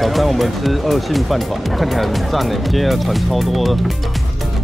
早餐我们吃二信饭团，看起来很赞呢。今天的船超多的。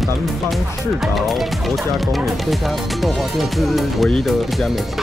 南方四岛国家公园这家豆花店是唯一的一家美食。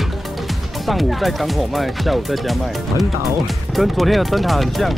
上午在港口卖，下午在家卖。很岛跟昨天的灯塔很像，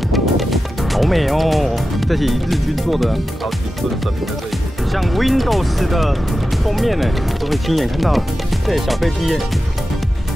好美哦。这是日军做的，好几尊神明在这里，像 Windows 的封面呢。终于亲眼看到了，这小飞机，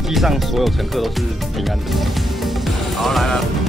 机上所有乘客都是平安的。好，来了。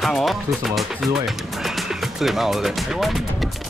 看哦，是什么滋味？这个也蛮好吃的。台湾，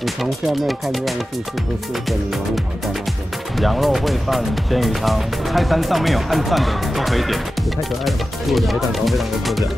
你从下面看上去是不是跟你容易跑在那边？羊肉烩饭、鲜鱼汤，菜单上面有暗赞的都可以点。也太可爱了吧！做的非常高，非常的漂亮。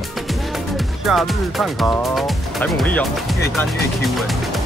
夏日炭烤海牡蛎哦，越干越 Q 哎。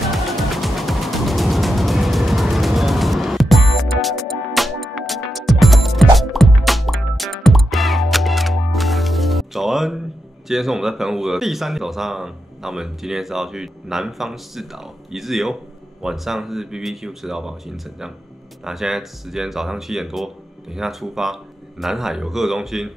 今天是我们在澎湖的第三天早上。那我们今天是要去南方四岛一日游，晚上是 BBQ 吃到饱行程这样。那现在时间早上七点多，等一下出发南海游客中心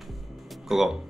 ，Go Go！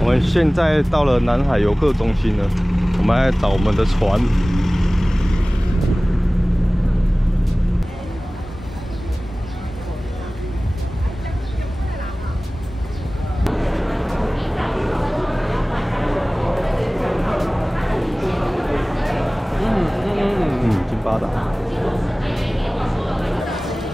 我们现在到了南海游客中心了，我们来找我们的船。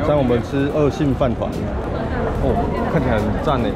早餐我们吃二信饭团，哦，看起来很赞呢。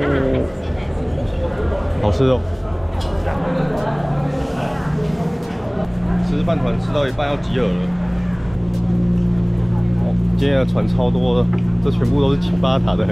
嗯，好吃哦。吃饭团吃到一半要急耳了。哦，今天的船超多的，这全部都是金巴塔的。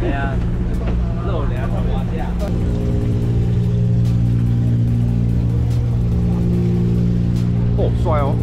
对啊，肉凉滑价。哦，帅哦！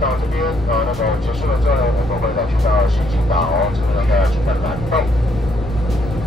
到这边呃，那个结束了之后呢，我们会再去到西进岛，这边的去到南洞。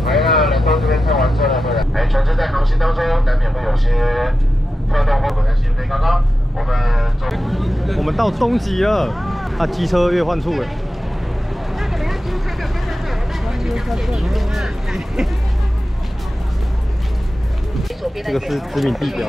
来了，南洞这边看完之后呢，会来。哎，船只在航行当中难免会有些跳动或不开心。所以刚刚我们。我们到中极了，啊，机车越换处了。这个是知名地标。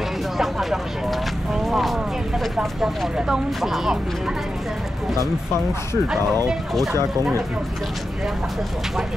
哦，东极南方市岛国家公园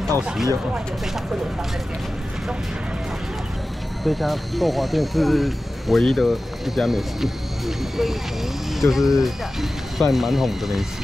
到十一号。这家豆花店是唯一的一家美食，就是算蛮红的美食。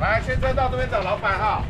来，先生到这边找老板哈。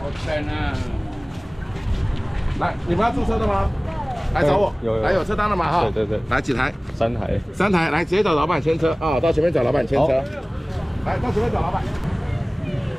好天啊！来，你们要注册的吗？来找我，有有来有车单了吗？哈，对对对来几台？三台。三台，来直接找老板牵车啊！到前面找老板牵车。来，到前面找老板。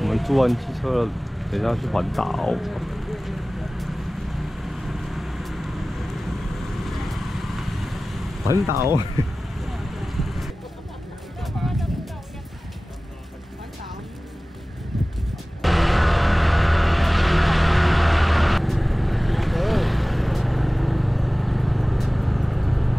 我们租完机车了，等一下去环岛。环岛。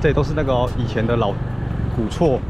这都是那个、以前的老古厝。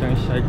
这样下一个。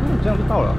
嗯，这样就到了。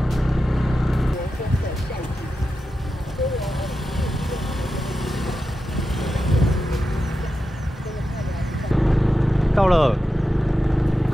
到了，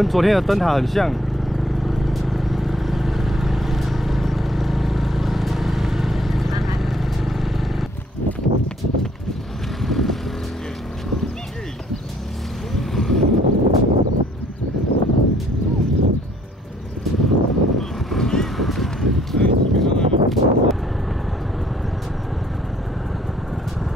跟昨天的灯塔很像。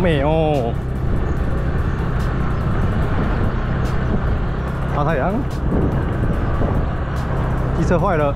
美哦！大太阳，机车坏了。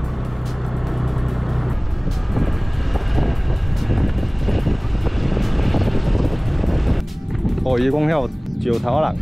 哦，夜光票九头人，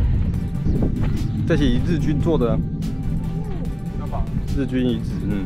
这是日军做的，日军遗址，嗯。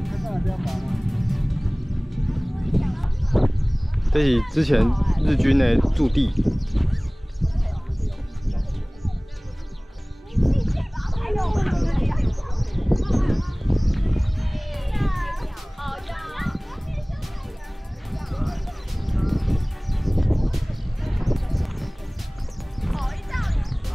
这是之前日军的驻地。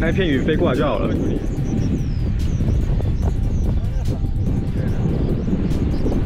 那片云飞过来就好了。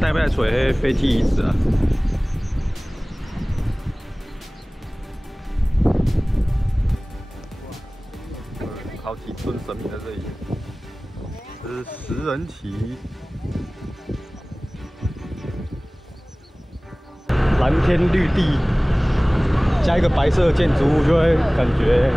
带不带锤飞机遗址啊？好几尊神明在这里，这是食人旗，蓝天绿地，加一个白色建筑物，就会感觉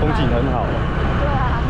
风景很好。对啊，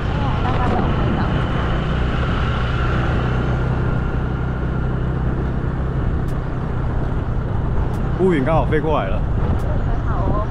乌云刚好飞过来了，很好哦，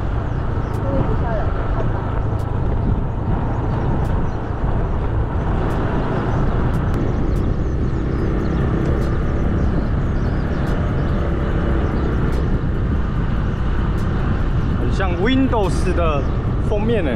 注意不下人看到。很像 Windows 的封面呢。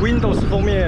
Windows 封面。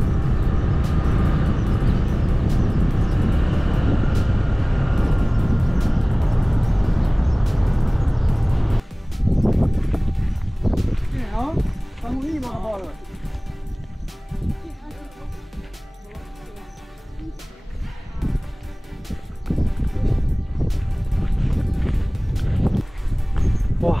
哇，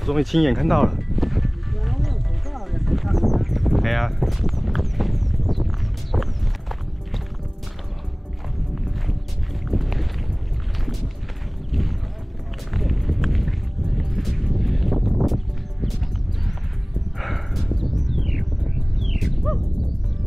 我终于亲眼看到了。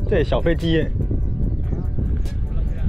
这小飞机耶，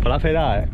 把它飞下来，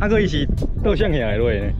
啊个伊是倒向起来落的呢。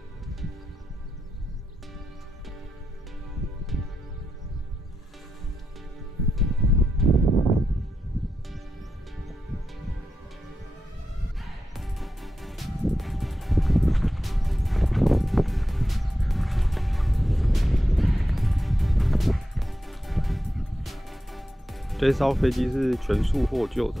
这艘飞机是全数获救的。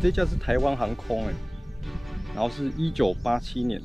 这架是台湾航空哎，然后是一九八七年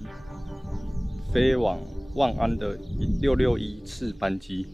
飞往万安的六六一次班机。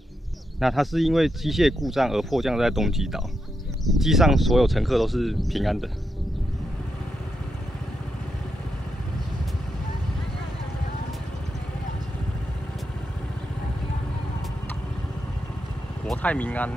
那它是因为机械故障而迫降在东极岛，机上所有乘客都是平安的。国泰民安。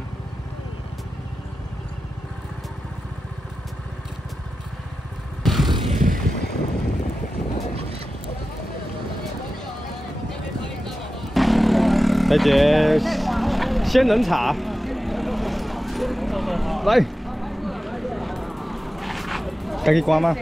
再见。仙人茶，来，该去刮吗？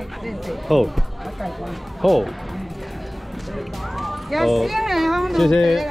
好，好，有仙人谢谢。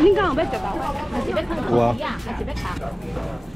你讲有要食到，还是要看有啊还是？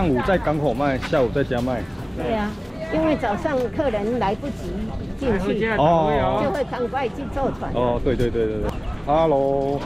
上午在港口卖，下午在家卖。对啊，因为早上客人来不及进去，哦就会赶快去坐船。哦，对对对对对，Hello，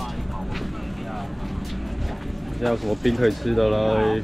现在有什么冰可以吃的嘞？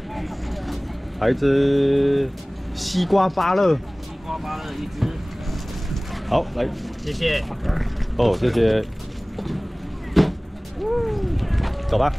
来一只，西瓜芭乐，西瓜芭乐一只，好来，谢谢。哦，谢谢。走吧。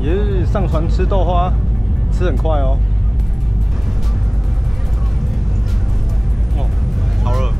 耶，上船吃豆花，吃很快哦。哦，好热。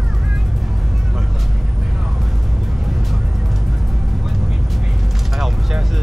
还好我们现在是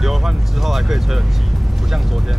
流汗之后还可以吹冷气，不像昨天。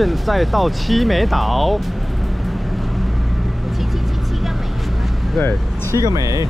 现在到七美岛。七七七七个美？对，七个美，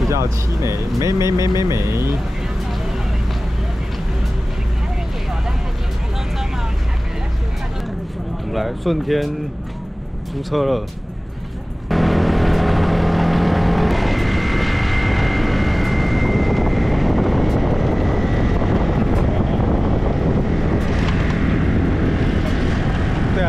就叫七美，美美美美美。我们来顺天租车了。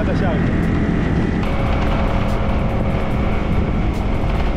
在下雨。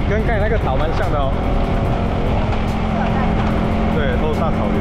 跟刚才那个岛蛮像的哦。对，都是大草原。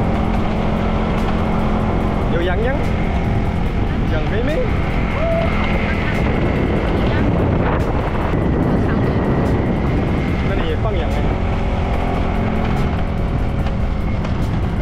有羊羊，羊妹妹。那里也放羊哎。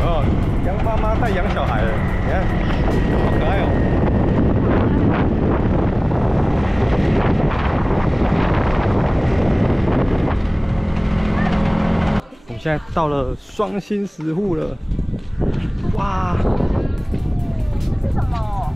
哦，羊妈妈带养小孩了，你看，好可爱哦。我们现在到了双星石户了，哇，是什么？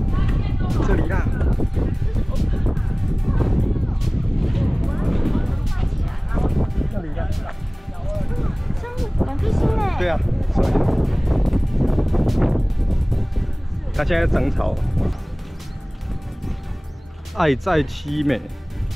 这里啦，这里啦，生物两颗星呢？对啊，它现在长草，爱在凄美，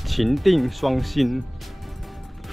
情定双心，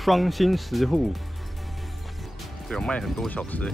双心石户，这有卖很多小吃。欸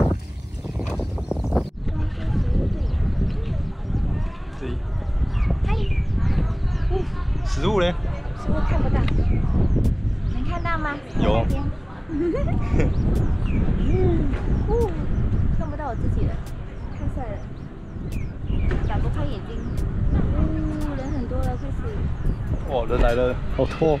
好多。好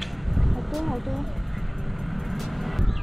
多好多。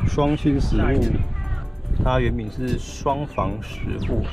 双星食物，它原名是双房食物，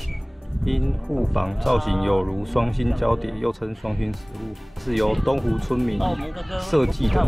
因护房造型有如双星交叠，又称双星食物，是由东湖村民设计的，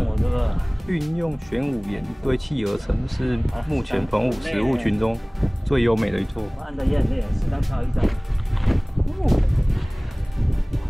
运用玄武岩堆砌而成，是目前澎湖食物群中最优美的一座。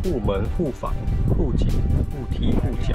护门、护房、护井、护梯、护脚。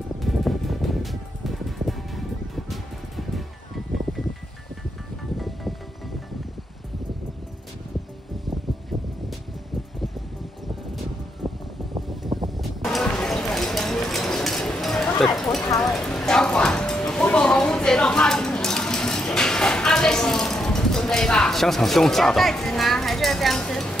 香肠是用炸的哦，袋子吗？还是这样吃？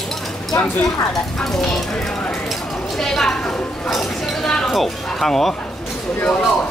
这样吃好了。对吧？就是那种哦，烫哦。牛肉，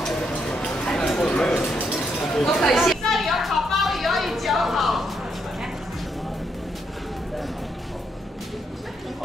都可以。这里有烤鲍鱼，有以酒好。啊，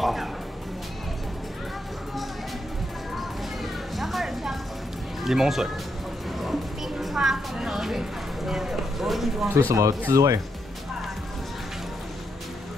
你要喝人香？柠檬水，冰花蜂蜜。这是什么滋味？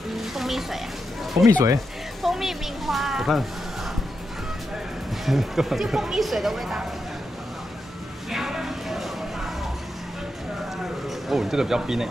嗯，蜂蜜水啊，蜂蜜水，蜂蜜冰花我，看。就蜂蜜水的味道。哦，你这个比较冰诶。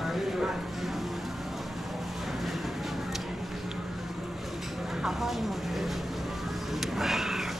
好喝柠檬汁。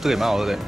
这个也蛮好喝的。我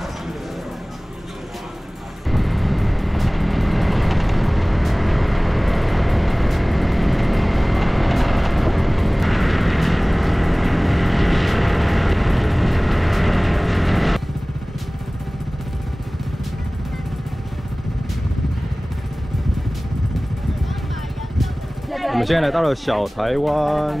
现在来到了小台湾，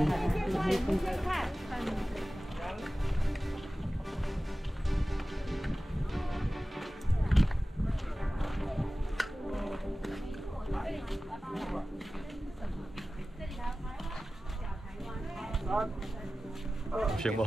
行不？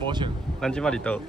保险，咱今晚伫倒？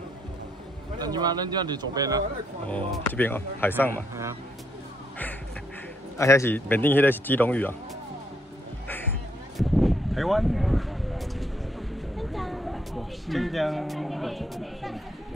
咱今晚咱这里左边啊，哦，这边啊，海上嘛。系 啊，啊，遐是面顶迄个是基隆屿啊。台湾。新疆。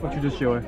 我去就修诶，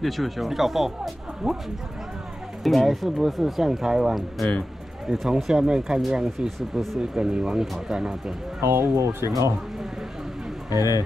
你去就修你。搞爆。来是不是像台湾？哎，你从下面看上去是不是一个女王头在那边？好哦，行哦。哎嘞。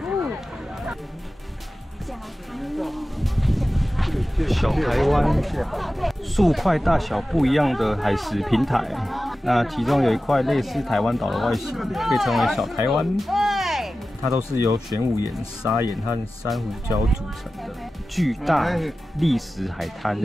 小台湾，数块大小不一样的海蚀平台，那其中有一块类似台湾岛的外形，被称为小台湾。它都是由玄武岩、砂岩和珊瑚礁组成的巨大砾石海滩，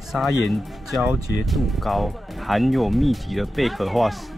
砂岩交结度高，含有密集的贝壳化石。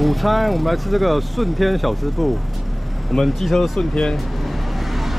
午餐我们来吃这个顺天小吃部，我们机车顺天，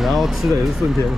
然后吃的也是顺天。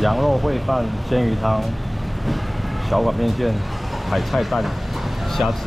羊肉烩饭、鲜鱼汤、小碗面线、海菜蛋、虾子、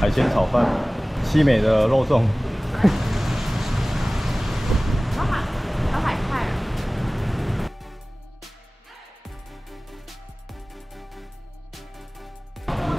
海鲜炒饭、西美的肉粽。菜。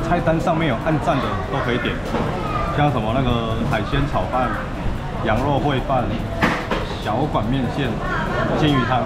菜单上面有按赞的都可以点，像什么那个海鲜炒饭、羊肉烩饭、小馆面线、金鱼汤，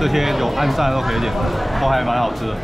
这些有按赞都可以点，都还蛮好吃的。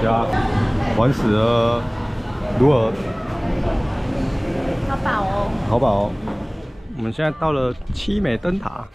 对啊，玩死了，如何？好饱哦。好饱哦。我们现在到了七美灯塔。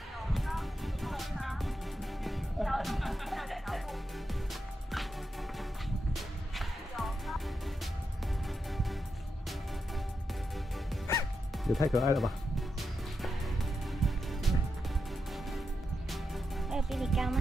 也太可爱了吧！还有比你高吗？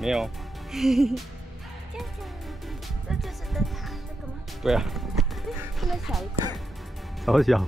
没有。这样子，这就是灯塔，这个吗？对啊，这么小一块。好小。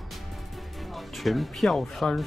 全票三十，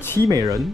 七美人。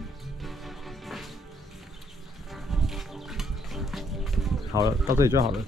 好了，到这里就好了，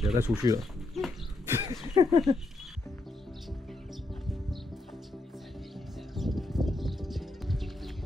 不要再出去了。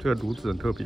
这个炉子很特别。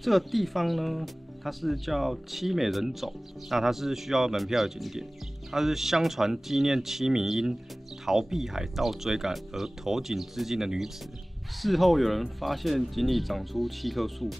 这个地方呢，它是叫七美人冢，那它是需要门票的景点。它是相传纪念七名因逃避海盗追赶而投井自尽的女子。事后有人发现井里长出七棵树，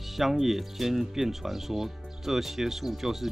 乡野间便传说这些树就是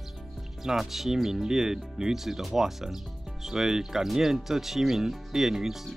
那七名烈女子的化身。所以感念这七名烈女子，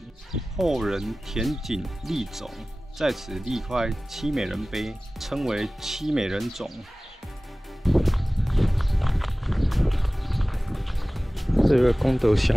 后人田井立冢，在此立块七美人碑，称为七美人冢。这个功德箱，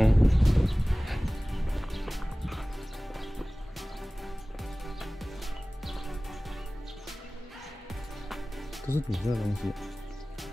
这是你这个东西。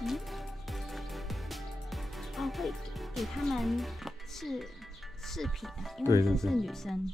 嗯哦，会给他们试饰品啊，因为这是女生。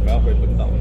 我要回本岛了。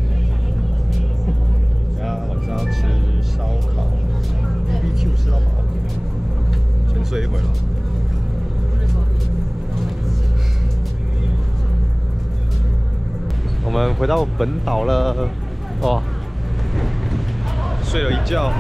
等下晚上要吃烧烤，BQ 吃到饱，先睡一会儿了。我们回到本岛了，哇！睡了一觉，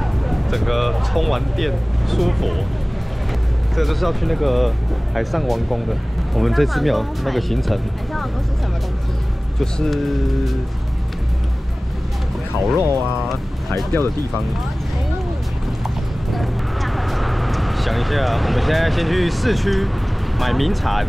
整个充完电，舒服。这个就是要去那个海上王宫的。我们这次没有那个行程，海上王宫是什么东西？就是烤肉啊、海钓的地方。想一下，我们现在先去市区买名产。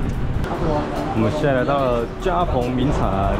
我们现在来到了嘉鹏名产。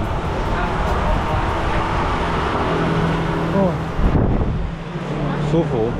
舒服。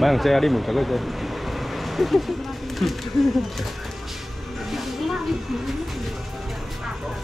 买样这啊，你问小哥这。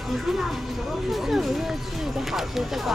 是不是去一个好吃这个？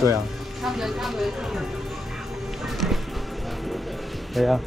对啊。对啊，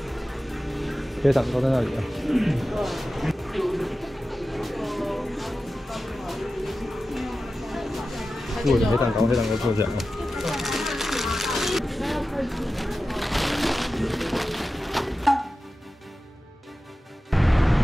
学长都在那里啊。如果你黑蛋糕，黑蛋糕做这样啊。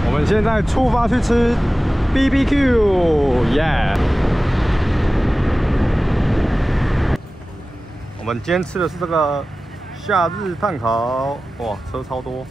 我们现在出发去吃 BBQ，耶！我们今天吃的是这个夏日炭烤，哇，车超多。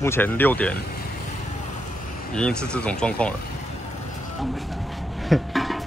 目前六点，已经是这种状况了。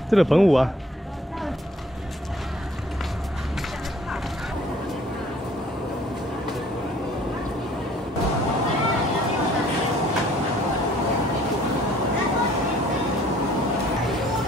这个本舞啊。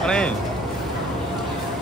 安尼，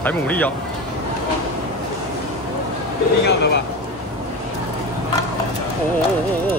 还牡蛎哦。一定要的吧？哦哦哦哦哦！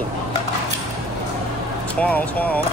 穿哦穿哦！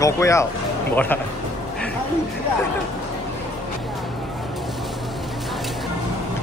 五几啊？我啦。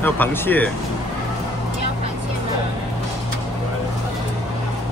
还有螃蟹，你要螃蟹吗？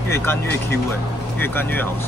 越干越 Q 哎，越干越好吃。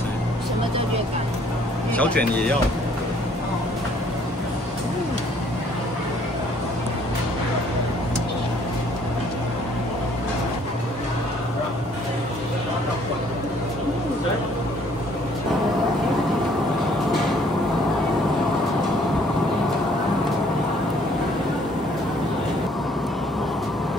什么叫越干？小卷也要。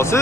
好吃。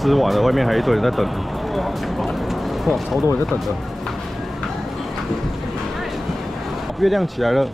吃完了，外面还有一堆人在等。哇，超多人在等着。月亮起来了。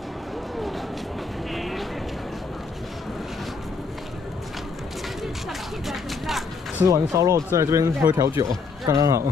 吃完烧肉，在这边喝调酒，刚刚好。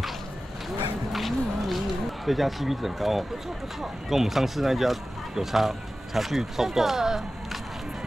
这家 CP 值很高哦，不错不错。跟我们上次那家有差差距差不多。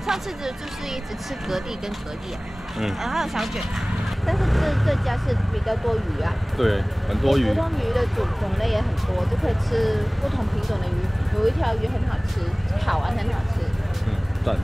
上次的就是一直吃格地跟格地啊，嗯，然后还有小卷，但是这这家是比较多鱼啊，对，很多鱼普。通鱼的种种类也很多，就可以吃不同品种的鱼。有一条鱼很好吃，烤完很好吃。嗯，赞。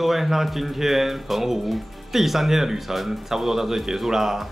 各位，那今天澎湖第三天的旅程差不多到这里结束啦。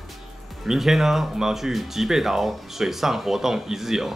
明天呢，我们要去吉贝岛水上活动一日游，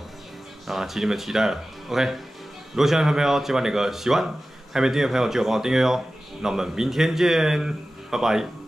啊，请你们期待了。OK，如果喜欢的朋友，记得点个喜欢，还没订阅的朋友记得帮我订阅哦。那我们明天见，拜拜。